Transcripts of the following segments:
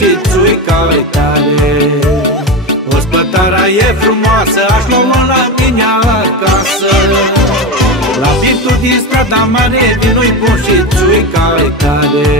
și țuica tale. Ospătarea e frumoasă, aș lua la tine acasă. La pitul din strada mare, vinui bun și țuica tale.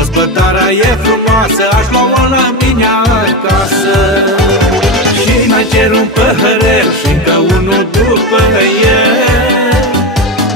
Ospătarea e frumoasă, aș lua la mine acasă. Și mai cer un păhărel și încă unul după el.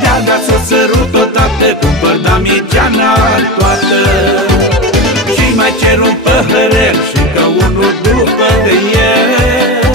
De-abia să sărut o dată, cumpăr damigeana toată mai cer un păhărel și încă unul după el.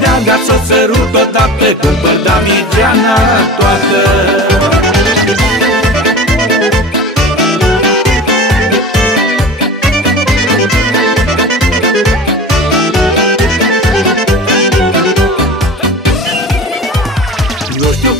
Te-a dat să sărut odată, cumpăr damigeana toată.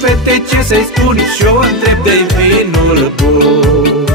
Fete ce să-i spun Și-o întreb de vinul bun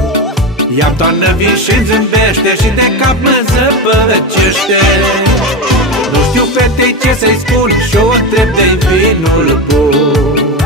Ea toarnă vin și zâmbește Și de cap mă zăpăcește Nu știu fete ce să-i spun Și-o întreb de vinul bun.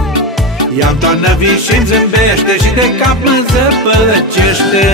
Ea toarnă vin și zâmbește Și de cap mă zăpăcește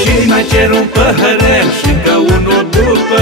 Și mai cer un păhărel Și încă unul după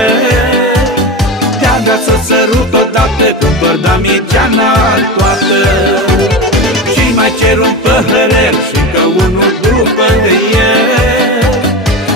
el. Te-a dat să sărut odată Cumpăr damigeana toată. Și mai cer un păhărel Și că unul după de el.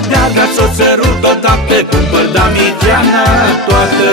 Te-a dat să sărut odată Cumpăr damigeana toată.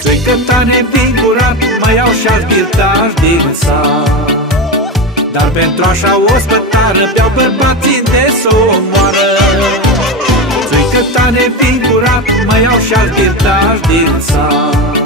Țăică tare vingurat Mai iau și-al birtaj din sat Dar pentru așa o spătară Beau bărbații de s-o moară. Țăică tare vingurat Mai iau și-al birtaj din sat.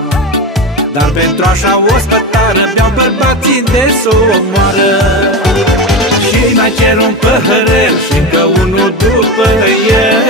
Dar pentru așa o spătară Beau bărbații de s-o moară. Și mai cer un păhărel Și încă unul după el.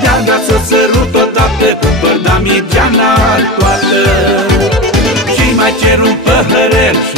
Te-a dat să sărut odată Cumpăr damigeana toată Și mai cer un păhărel Și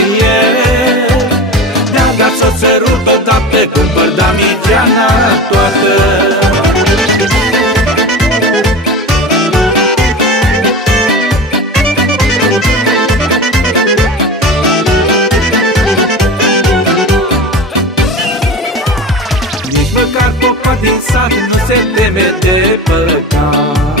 popa din sat nu se teme de păcat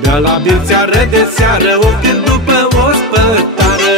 Bea la bilțeară de seară, oricând după o spătară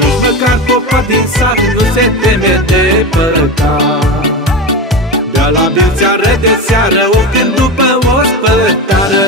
Nici măcar popa din sat nu se teme de păcat Bea la bilțeară de seară, oricând după o spătară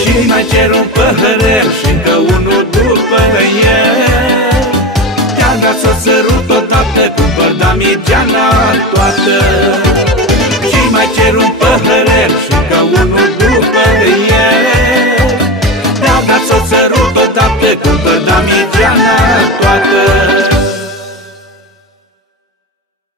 Și mai cer un păhărel și încă unul după el Te-a dat să sărut odată, cumpăr damigeana toată Și mai cer un păhărel și încă unul după el. Te-a dat să sărut odată, cumpăr damigeana toată